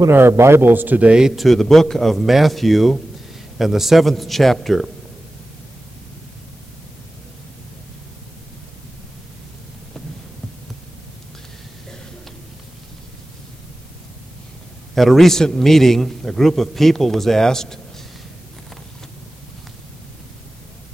Open our Bibles today to the book of Matthew and the seventh chapter. At a recent meeting, a group of people was asked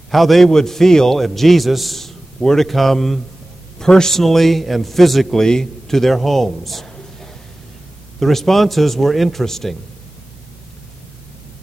how they would feel if Jesus were to come personally and physically to their homes. The responses were interesting.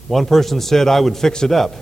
One person said, I would fix it up.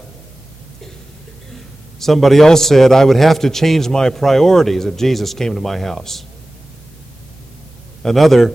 Somebody else said, I would have to change my priorities if Jesus came to my house. Another,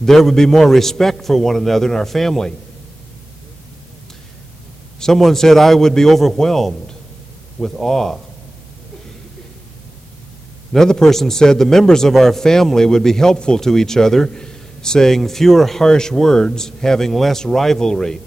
there would be more respect for one another in our family. Someone said, I would be overwhelmed with awe. Another person said, the members of our family would be helpful to each other saying fewer harsh words, having less rivalry.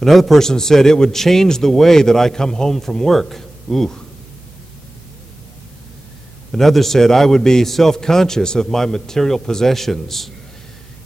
Another person said, It would change the way that I come home from work. Ooh. Another said, I would be self conscious of my material possessions,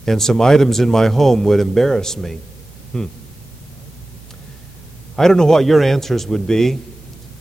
and some items in my home would embarrass me. Hmm. I don't know what your answers would be,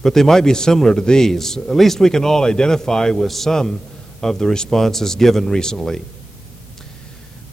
but they might be similar to these. At least we can all identify with some of the responses given recently.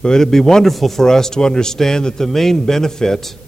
But it'd be wonderful for us to understand that the main benefit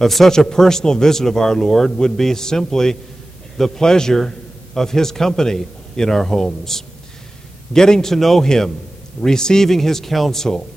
of such a personal visit of our Lord would be simply the pleasure of His company in our homes. Getting to know Him, receiving His counsel,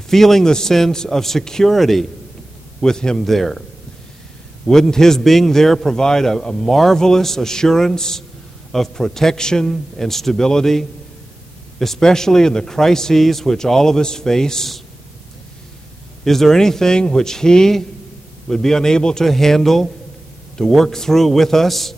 feeling the sense of security with Him there. Wouldn't His being there provide a, a marvelous assurance of protection and stability especially in the crises which all of us face? Is there anything which He would be unable to handle, to work through with us?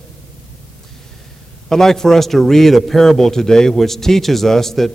I'd like for us to read a parable today which teaches us that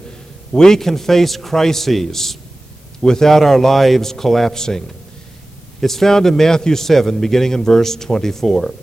we can face crises without our lives collapsing. It's found in Matthew 7, beginning in verse 24.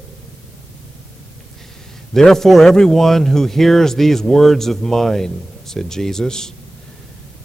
Therefore, everyone who hears these words of mine, said Jesus,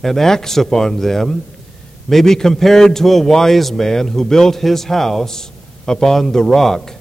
and acts upon them may be compared to a wise man who built his house upon the rock.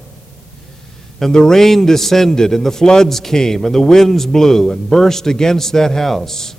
And the rain descended, and the floods came, and the winds blew and burst against that house.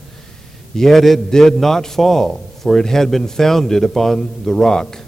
Yet it did not fall, for it had been founded upon the rock.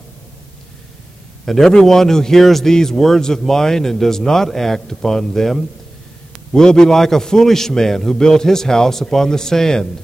And everyone who hears these words of mine and does not act upon them will be like a foolish man who built his house upon the sand.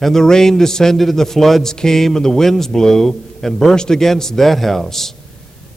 And the rain descended, and the floods came, and the winds blew, and burst against that house.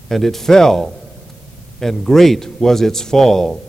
And it fell, and great was its fall.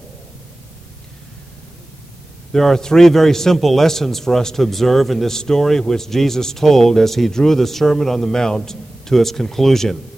There are three very simple lessons for us to observe in this story which Jesus told as he drew the Sermon on the Mount to its conclusion.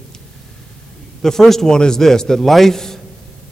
The first one is this that life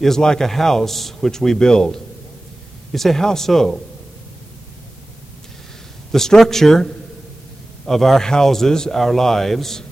is like a house which we build. You say, how so? The structure of our houses, our lives,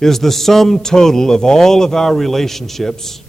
is the sum total of all of our relationships,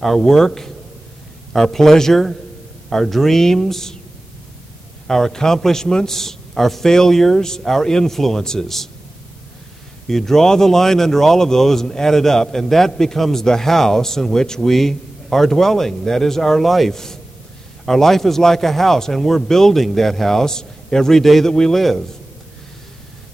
our work, our pleasure, our dreams, our accomplishments, our failures, our influences. You draw the line under all of those and add it up, and that becomes the house in which we are dwelling. That is our life. Our life is like a house, and we're building that house every day that we live.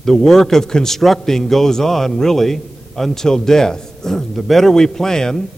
The work of constructing goes on really until death. the better we plan,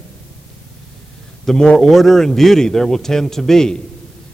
the more order and beauty there will tend to be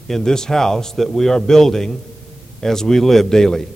in this house that we are building as we live daily.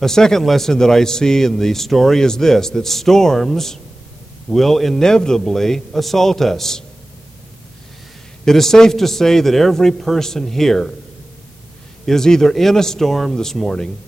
A second lesson that I see in the story is this that storms will inevitably assault us. It is safe to say that every person here is either in a storm this morning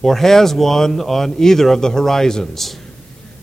or has one on either of the horizons.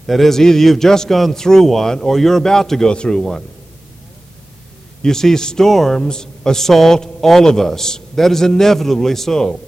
That is, either you've just gone through one or you're about to go through one. You see, storms assault all of us. That is inevitably so.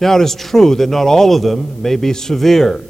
Now, it is true that not all of them may be severe,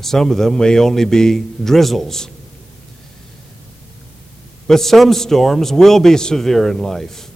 some of them may only be drizzles. But some storms will be severe in life.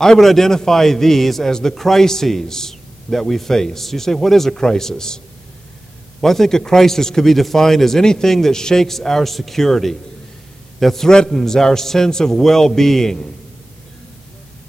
I would identify these as the crises that we face. You say, what is a crisis? Well, I think a crisis could be defined as anything that shakes our security, that threatens our sense of well being.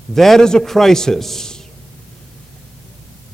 That is a crisis.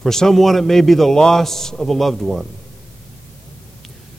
For someone, it may be the loss of a loved one.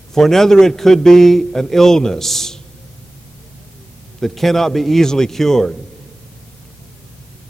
For another, it could be an illness that cannot be easily cured.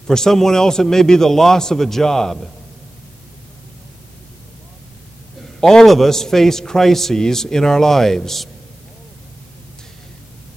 For someone else, it may be the loss of a job. All of us face crises in our lives.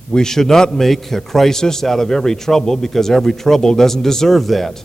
We should not make a crisis out of every trouble because every trouble doesn't deserve that.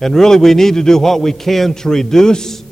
And really, we need to do what we can to reduce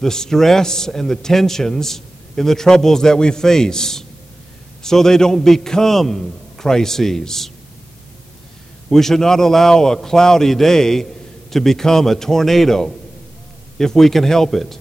the stress and the tensions in the troubles that we face so they don't become crises. We should not allow a cloudy day to become a tornado if we can help it.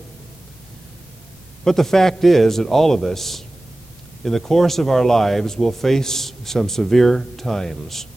But the fact is that all of us, in the course of our lives, will face some severe times.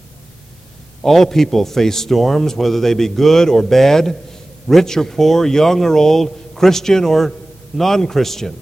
All people face storms, whether they be good or bad, rich or poor, young or old, Christian or non Christian.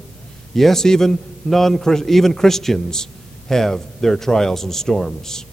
Yes, even, non even Christians have their trials and storms.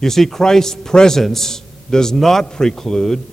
You see, Christ's presence does not preclude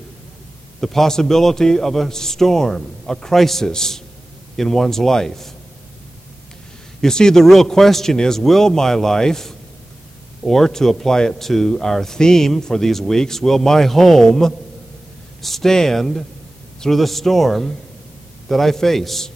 the possibility of a storm, a crisis in one's life. You see, the real question is will my life, or to apply it to our theme for these weeks, will my home stand through the storm that I face?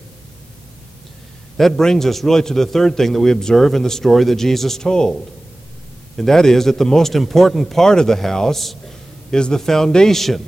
That brings us really to the third thing that we observe in the story that Jesus told and that is that the most important part of the house is the foundation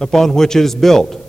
upon which it is built.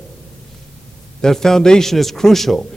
That foundation is crucial.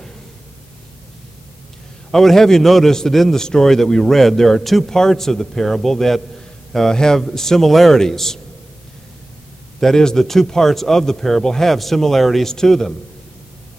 I would have you notice that in the story that we read, there are two parts of the parable that uh, have similarities. That is, the two parts of the parable have similarities to them.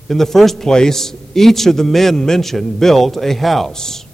In the first place, each of the men mentioned built a house.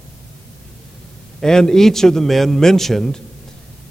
And each of the men mentioned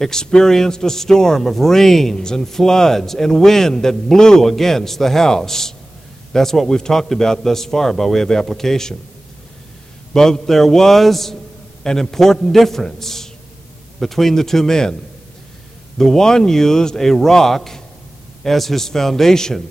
experienced a storm of rains and floods and wind that blew against the house. That's what we've talked about thus far by way of application. But there was an important difference between the two men. The one used a rock as his foundation,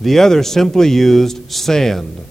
the other simply used sand.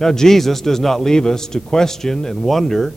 Now, Jesus does not leave us to question and wonder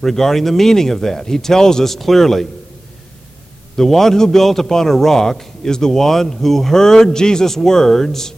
regarding the meaning of that. He tells us clearly the one who built upon a rock is the one who heard Jesus' words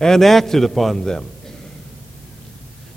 and acted upon them.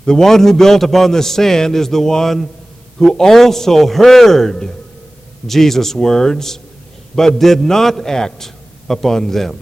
The one who built upon the sand is the one who also heard Jesus' words but did not act upon them.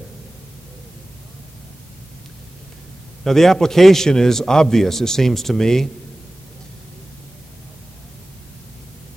Now, the application is obvious, it seems to me.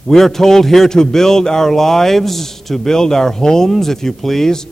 We are told here to build our lives, to build our homes, if you please,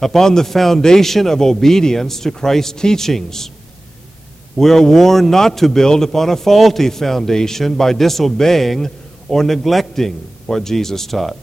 upon the foundation of obedience to Christ's teachings. We are warned not to build upon a faulty foundation by disobeying or neglecting what Jesus taught.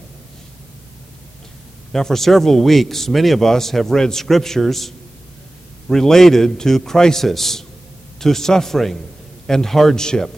Now, for several weeks, many of us have read scriptures related to crisis, to suffering and hardship.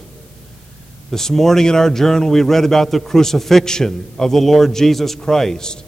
This morning in our journal, we read about the crucifixion of the Lord Jesus Christ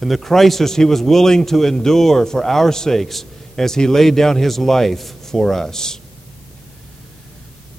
and the crisis he was willing to endure for our sakes as he laid down his life for us.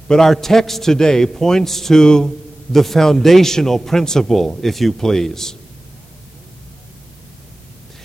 But our text today points to the foundational principle, if you please.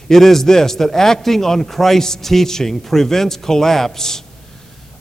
It is this that acting on Christ's teaching prevents collapse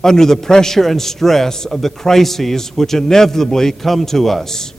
under the pressure and stress of the crises which inevitably come to us.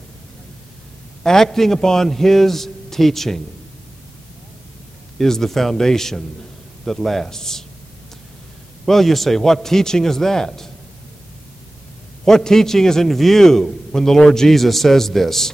Acting upon His teaching is the foundation that lasts. Well, you say, what teaching is that? What teaching is in view when the Lord Jesus says this?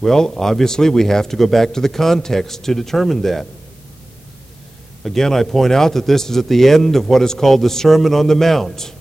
Well, obviously, we have to go back to the context to determine that. Again, I point out that this is at the end of what is called the Sermon on the Mount.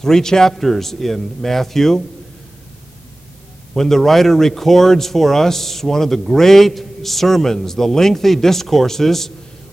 Three chapters in Matthew. When the writer records for us one of the great sermons, the lengthy discourses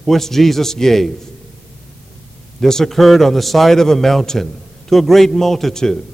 which Jesus gave. This occurred on the side of a mountain to a great multitude.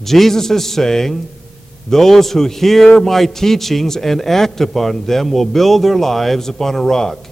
Jesus is saying, Those who hear my teachings and act upon them will build their lives upon a rock.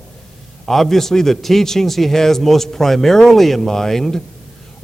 Obviously, the teachings he has most primarily in mind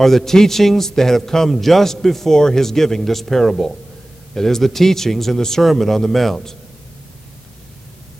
are the teachings that have come just before his giving this parable. It is the teachings in the Sermon on the Mount.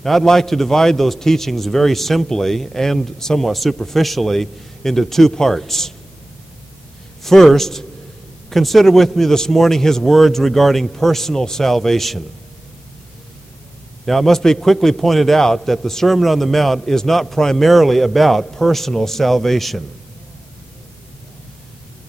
Now, I'd like to divide those teachings very simply and somewhat superficially into two parts. First, consider with me this morning his words regarding personal salvation. Now, it must be quickly pointed out that the Sermon on the Mount is not primarily about personal salvation.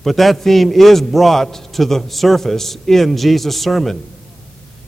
But that theme is brought to the surface in Jesus' sermon.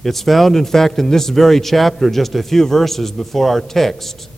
It's found, in fact, in this very chapter, just a few verses before our text.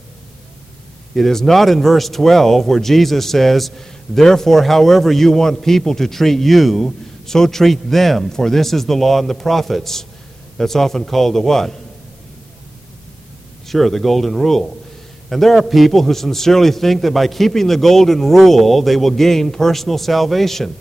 It is not in verse 12 where Jesus says, Therefore, however you want people to treat you, so treat them, for this is the law and the prophets. That's often called the what? Sure, the golden rule. And there are people who sincerely think that by keeping the golden rule, they will gain personal salvation.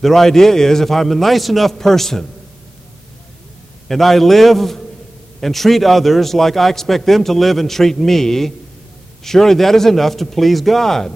Their idea is if I'm a nice enough person and I live and treat others like I expect them to live and treat me, surely that is enough to please God.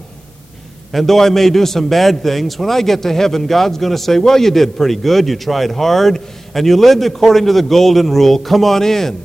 And though I may do some bad things, when I get to heaven, God's going to say, Well, you did pretty good, you tried hard, and you lived according to the golden rule. Come on in.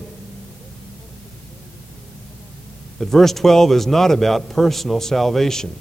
But verse 12 is not about personal salvation.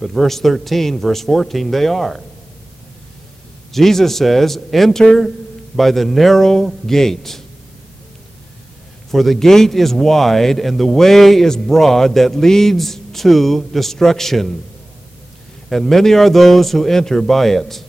But verse 13, verse 14, they are. Jesus says, Enter by the narrow gate. For the gate is wide and the way is broad that leads to destruction, and many are those who enter by it.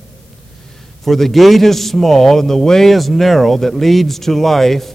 For the gate is small and the way is narrow that leads to life,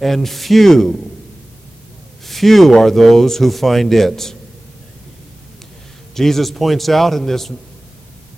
and few, few are those who find it. Jesus points out in this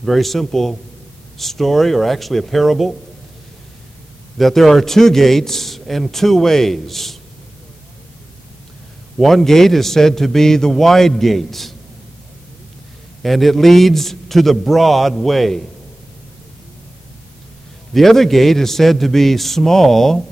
very simple story, or actually a parable, that there are two gates and two ways. One gate is said to be the wide gate, and it leads to the broad way. The other gate is said to be small,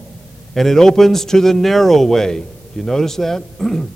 and it opens to the narrow way. Do you notice that?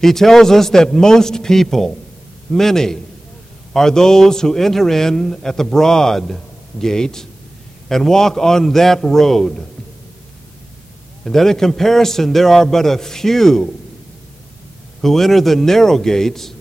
he tells us that most people, many, are those who enter in at the broad gate and walk on that road. And then in comparison, there are but a few who enter the narrow gate,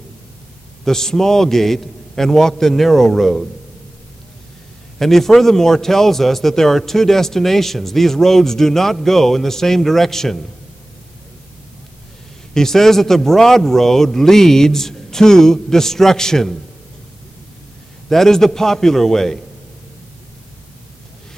the small gate, and walk the narrow road. And he furthermore tells us that there are two destinations. These roads do not go in the same direction. He says that the broad road leads to destruction. That is the popular way.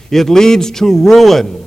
It leads to ruin.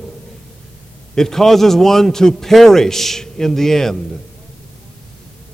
It causes one to perish in the end.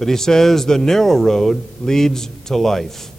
But he says the narrow road leads to life.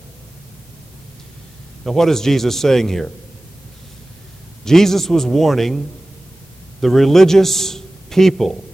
Now, what is Jesus saying here? Jesus was warning the religious people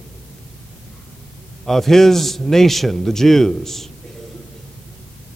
of his nation, the Jews,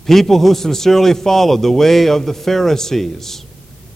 People who sincerely followed the way of the Pharisees,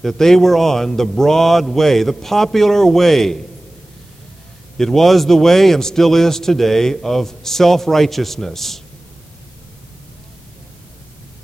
that they were on the broad way, the popular way. It was the way and still is today of self righteousness.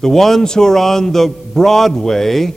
The ones who are on the broad way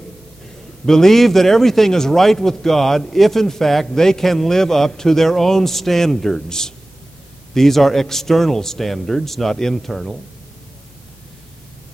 believe that everything is right with God if, in fact, they can live up to their own standards. These are external standards, not internal.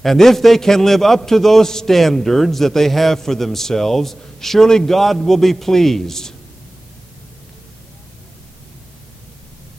And if they can live up to those standards that they have for themselves, surely God will be pleased.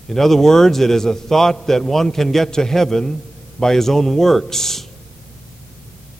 In other words, it is a thought that one can get to heaven by his own works,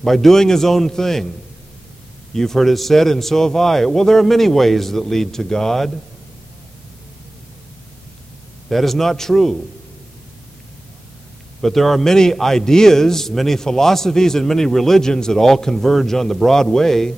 by doing his own thing. You've heard it said, and so have I. Well, there are many ways that lead to God. That is not true. But there are many ideas, many philosophies, and many religions that all converge on the broad way.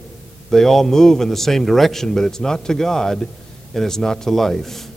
They all move in the same direction, but it's not to God. and it's not to life.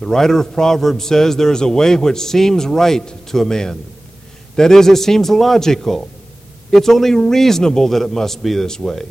The writer of Proverbs says there is a way which seems right to a man. That is, it seems logical. It's only reasonable that it must be this way.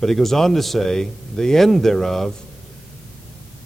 But he goes on to say, the end thereof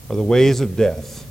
are the ways of death.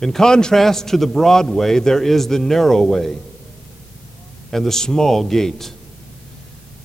In contrast to the broad way, there is the narrow way and the small gate.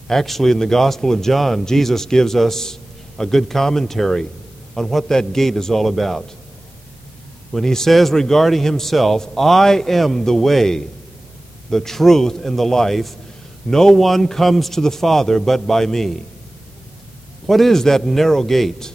Actually, in the Gospel of John, Jesus gives us a good commentary on what that gate is all about. When he says regarding himself, I am the way, the truth, and the life, no one comes to the Father but by me. What is that narrow gate?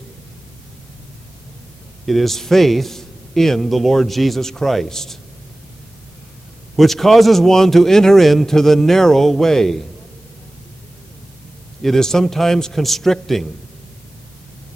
It is faith in the Lord Jesus Christ, which causes one to enter into the narrow way. It is sometimes constricting,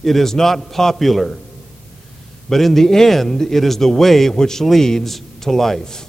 it is not popular, but in the end, it is the way which leads to life.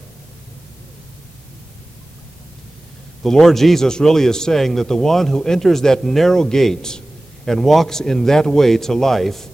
The Lord Jesus really is saying that the one who enters that narrow gate and walks in that way to life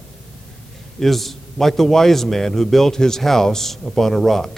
is like the wise man who built his house upon a rock.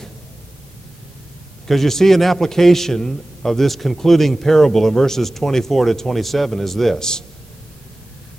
Because you see, an application of this concluding parable in verses 24 to 27 is this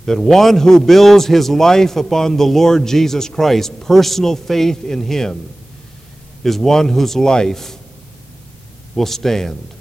that one who builds his life upon the Lord Jesus Christ, personal faith in him, is one whose life will stand.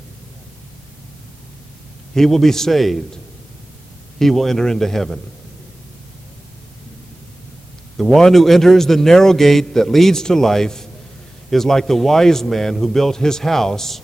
He will be saved. He will enter into heaven. The one who enters the narrow gate that leads to life is like the wise man who built his house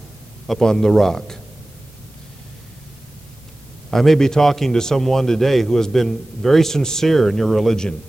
upon the rock. I may be talking to someone today who has been very sincere in your religion.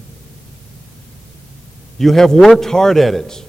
You have worked hard at it.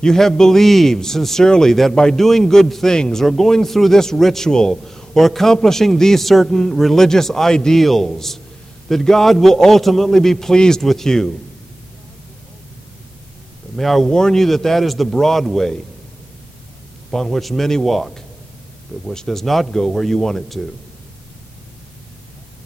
You have believed sincerely that by doing good things or going through this ritual or accomplishing these certain religious ideals, that God will ultimately be pleased with you. But may I warn you that that is the broad way upon which many walk, which does not go where you want it to.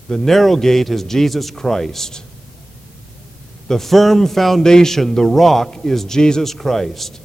The narrow gate is Jesus Christ. The firm foundation, the rock, is Jesus Christ.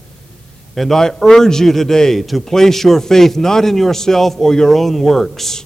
And I urge you today to place your faith not in yourself or your own works,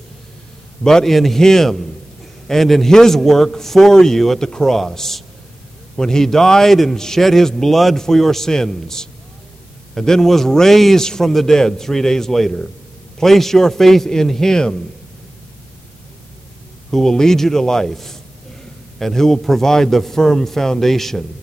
but in Him and in his work for you at the cross, when he died and shed his blood for your sins, and then was raised from the dead three days later. Place your faith in him who will lead you to life and who will provide the firm foundation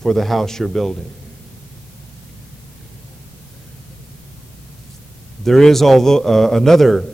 for the house you're building. There is although, uh, another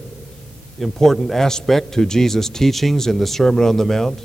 important aspect to Jesus' teachings in the Sermon on the Mount.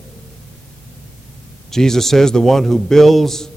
Jesus says, The one who builds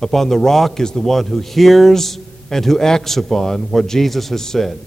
upon the rock is the one who hears and who acts upon what Jesus has said.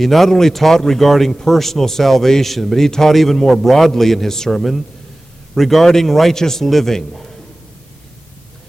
He not only taught regarding personal salvation, but he taught even more broadly in his sermon regarding righteous living.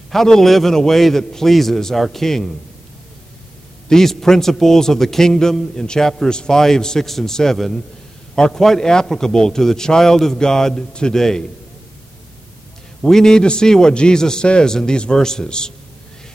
How to live in a way that pleases our King. These principles of the kingdom in chapters 5, 6, and 7 are quite applicable to the child of God today. We need to see what Jesus says in these verses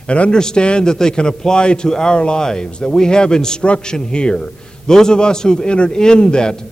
and understand that they can apply to our lives, that we have instruction here. Those of us who've entered in that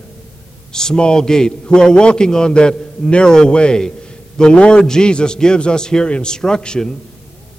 small gate, who are walking on that narrow way, the Lord Jesus gives us here instruction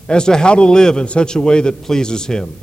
as to how to live in such a way that pleases Him.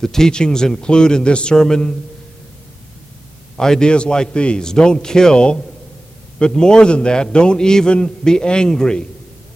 The teachings include in this sermon ideas like these don't kill, but more than that, don't even be angry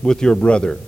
with your brother.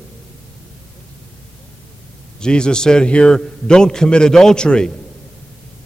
Jesus said here, don't commit adultery.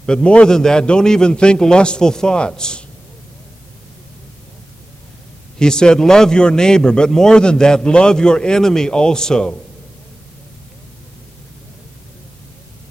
But more than that, don't even think lustful thoughts. He said, love your neighbor, but more than that, love your enemy also.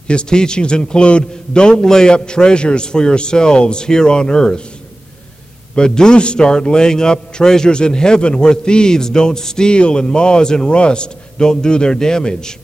His teachings include don't lay up treasures for yourselves here on earth, but do start laying up treasures in heaven where thieves don't steal and moths and rust don't do their damage.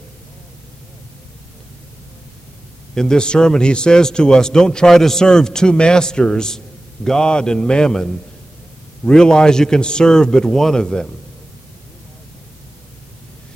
In this sermon, he says to us don't try to serve two masters, God and mammon. Realize you can serve but one of them.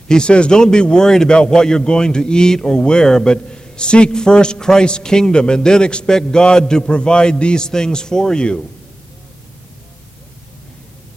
He says, Don't be worried about what you're going to eat or wear, but seek first Christ's kingdom and then expect God to provide these things for you.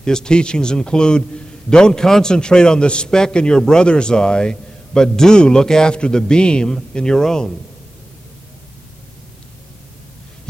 His teachings include don't concentrate on the speck in your brother's eye, but do look after the beam in your own.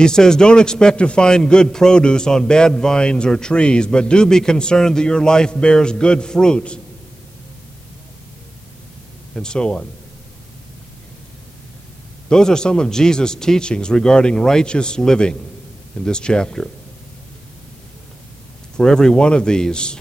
He says, Don't expect to find good produce on bad vines or trees, but do be concerned that your life bears good fruit. And so on. Those are some of Jesus' teachings regarding righteous living in this chapter. For every one of these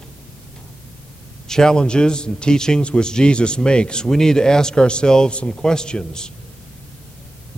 challenges and teachings which Jesus makes, we need to ask ourselves some questions.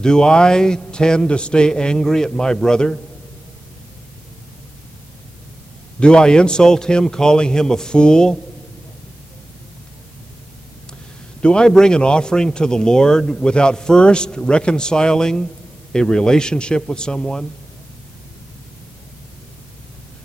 Do I tend to stay angry at my brother? Do I insult him, calling him a fool? Do I bring an offering to the Lord without first reconciling a relationship with someone?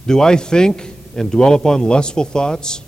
Do I think and dwell upon lustful thoughts?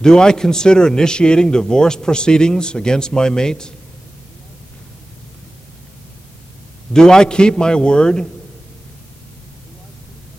Do I consider initiating divorce proceedings against my mate? Do I keep my word?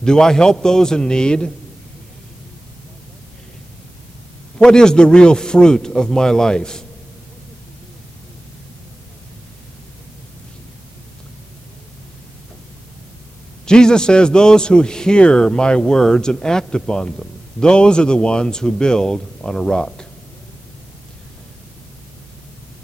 Do I help those in need? What is the real fruit of my life? Jesus says, Those who hear my words and act upon them, those are the ones who build on a rock.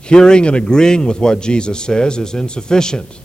Hearing and agreeing with what Jesus says is insufficient.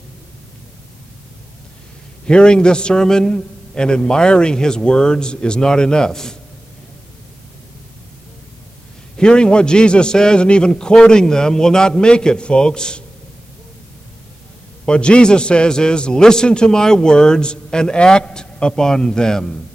Hearing this sermon and admiring his words is not enough. Hearing what Jesus says and even quoting them will not make it, folks. What Jesus says is listen to my words and act upon them.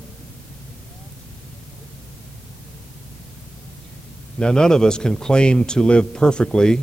Now, none of us can claim to live perfectly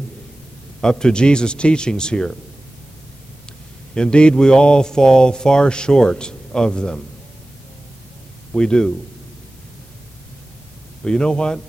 up to Jesus' teachings here. Indeed, we all fall far short of them. We do. But you know what?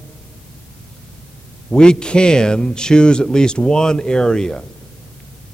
We can choose at least one area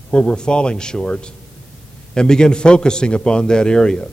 where we're falling short and begin focusing upon that area.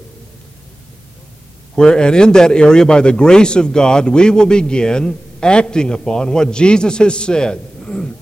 Where, and in that area, by the grace of God, we will begin acting upon what Jesus has said.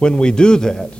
when we do that,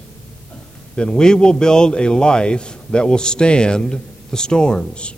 then we will build a life that will stand the storms.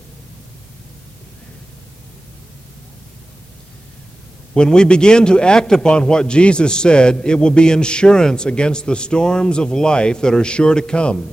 When we begin to act upon what Jesus said, it will be insurance against the storms of life that are sure to come.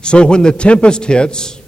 So when the tempest hits,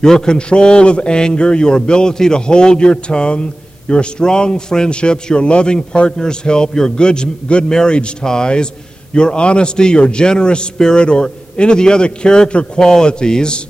your control of anger, your ability to hold your tongue, your strong friendships, your loving partner's help, your good, good marriage ties, your honesty, your generous spirit, or any of the other character qualities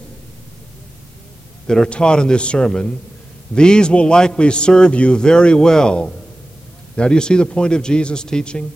that are taught in this sermon, these will likely serve you very well. Now, do you see the point of Jesus' teaching?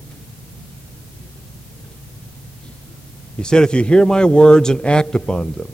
He said, If you hear my words and act upon them,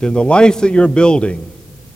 then the life that you're building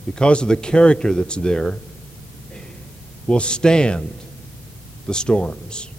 because of the character that's there, will stand the storms.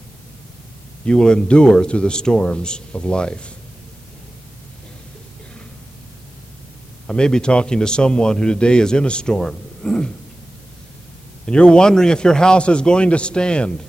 You will endure through the storms of life. I may be talking to someone who today is in a storm. and you're wondering if your house is going to stand.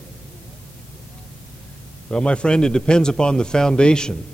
Well, my friend, it depends upon the foundation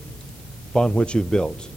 upon which you've built.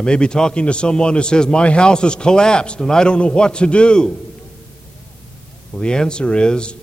I may be talking to someone who says, My house has collapsed and I don't know what to do. Well, the answer is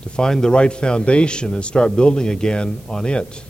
to find the right foundation and start building again on it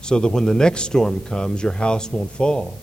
so that when the next storm comes, your house won't fall.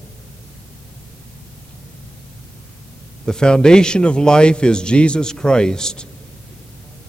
The foundation of life is Jesus Christ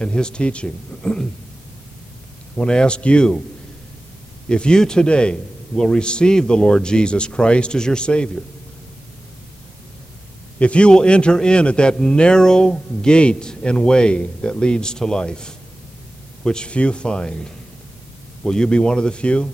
and his teaching. I want to ask you if you today will receive the Lord Jesus Christ as your Savior. if you will enter in at that narrow gate and way that leads to life, which few find, will you be one of the few?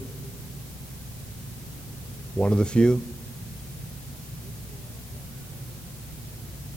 One of the few?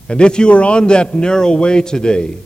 And if you are on that narrow way today,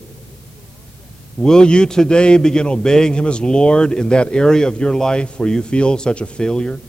will you today begin obeying Him as Lord in that area of your life where you feel such a failure?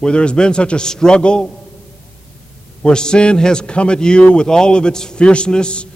Where there has been such a struggle where sin has come at you with all of its fierceness,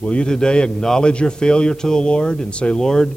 will you today acknowledge your failure to the Lord and say, Lord,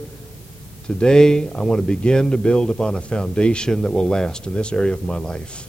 today I want to begin to build upon a foundation that will last in this area of my life?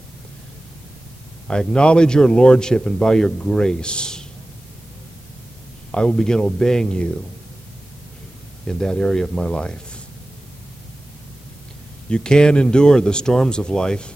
I acknowledge your lordship, and by your grace, I will begin obeying you in that area of my life. You can endure the storms of life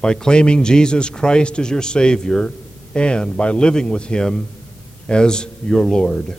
by claiming Jesus Christ as your Savior and by living with Him as your Lord.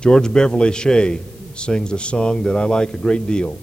George Beverly Shea sings a song that I like a great deal.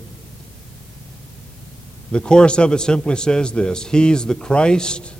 The chorus of it simply says this He's the Christ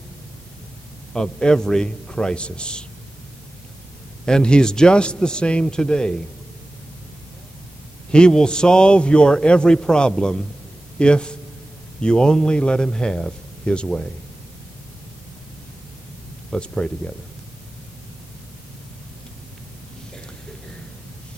of every crisis. And He's just the same today. He will solve your every problem if you only let him have his way. Let's pray together.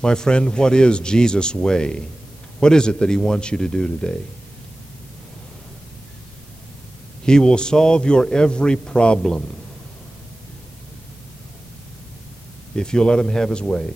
My friend, what is Jesus' way? What is it that he wants you to do today? He will solve your every problem if you'll let him have his way.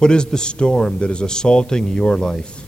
What is the storm that is assaulting your life?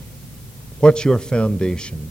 What's your foundation?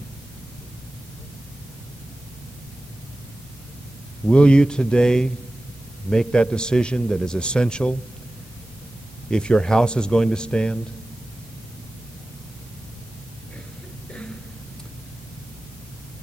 Will you today make that decision that is essential if your house is going to stand?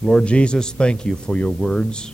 Lord Jesus, thank you for your words.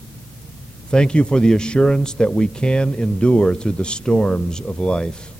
Thank you for the assurance that we can endure through the storms of life.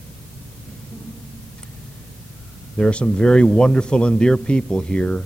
There are some very wonderful and dear people here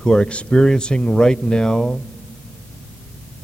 who are experiencing right now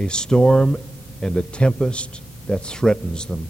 a storm and a tempest that threatens them.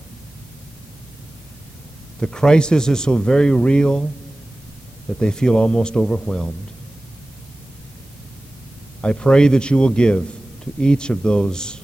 The crisis is so very real that they feel almost overwhelmed. I pray that you will give to each of those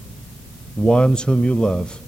ones whom you love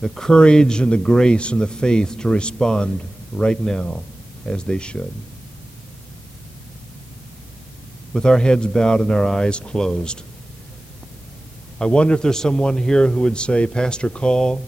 the courage and the grace and the faith to respond right now as they should. With our heads bowed and our eyes closed, I wonder if there's someone here who would say, Pastor Call,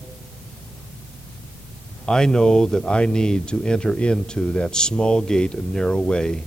I know that I need to enter into that small gate and narrow way.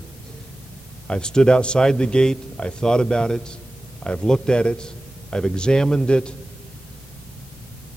I've stood outside the gate, I've thought about it, I've looked at it, I've examined it,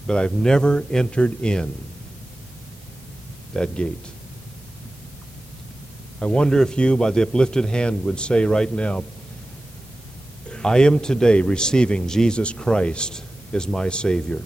but I've never entered in that gate. I wonder if you, by the uplifted hand, would say right now, I am today receiving Jesus Christ as my Savior.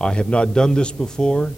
I have not done this before,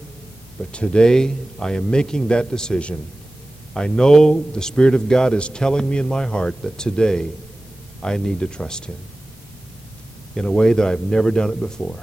but today I am making that decision. I know the Spirit of God is telling me in my heart that today I need to trust Him in a way that I've never done it before.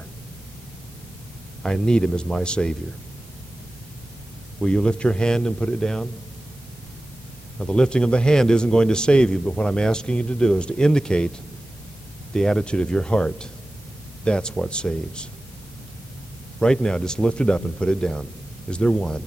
I need him as my Savior. Will you lift your hand and put it down? Now, the lifting of the hand isn't going to save you, but what I'm asking you to do is to indicate the attitude of your heart. That's what saves. Right now, just lift it up and put it down. Is there one?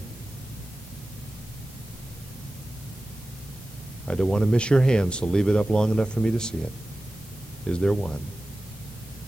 I don't want to miss your hand, so leave it up long enough for me to see it. Is there one?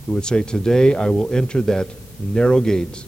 who would say, Today I will enter that narrow gate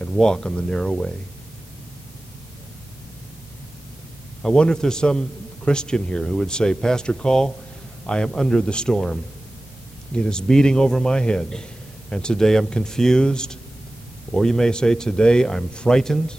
and walk on the narrow way. I wonder if there's some Christian here who would say, Pastor Call, I am under the storm. It is beating over my head, and today I'm confused. Or you may say, Today I'm frightened,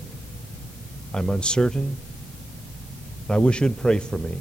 I'm uncertain, I wish you'd pray for me.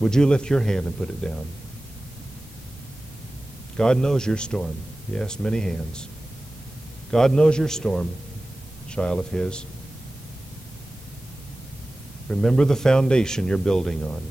Would you lift your hand and put it down? God knows your storm. Yes, many hands. God knows your storm, child of His. Remember the foundation you're building on.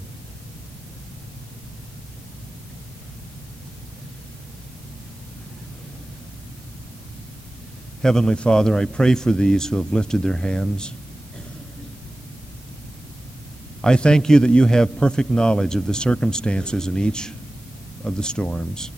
Heavenly Father, I pray for these who have lifted their hands. I thank you that you have perfect knowledge of the circumstances in each of the storms,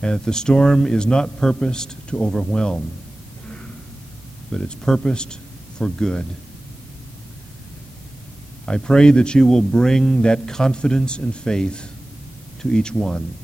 and that the storm is not purposed to overwhelm, but it's purposed for good. I pray that you will bring that confidence and faith to each one.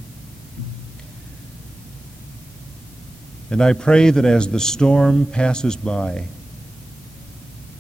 And I pray that as the storm passes by,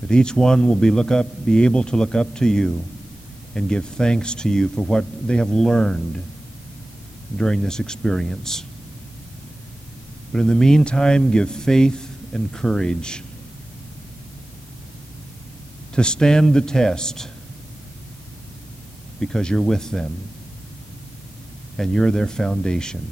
that each one will be, look up, be able to look up to you and give thanks to you for what they have learned during this experience. But in the meantime, give faith and courage to stand the test because you're with them and you're their foundation.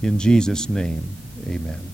In Jesus' name, amen.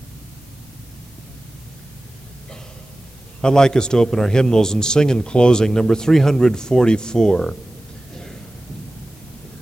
I'd like us to open our hymnals and sing in closing number 344,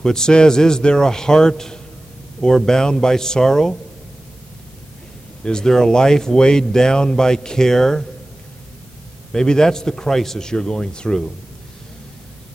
which says, Is there a heart or bound by sorrow? Is there a life weighed down by care? Maybe that's the crisis you're going through.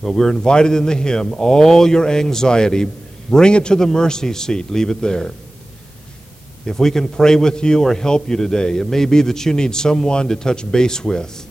Well, we're invited in the hymn, all your anxiety, bring it to the mercy seat, leave it there. If we can pray with you or help you today, it may be that you need someone to touch base with,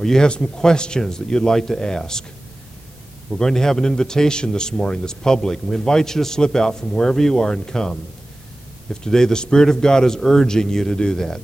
or you have some questions that you'd like to ask. We're going to have an invitation this morning that's public, and we invite you to slip out from wherever you are and come. If today the Spirit of God is urging you to do that,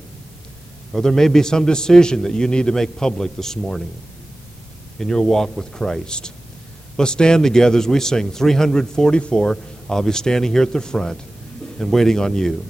or there may be some decision that you need to make public this morning in your walk with Christ. Let's stand together as we sing 344. I'll be standing here at the front and waiting on you.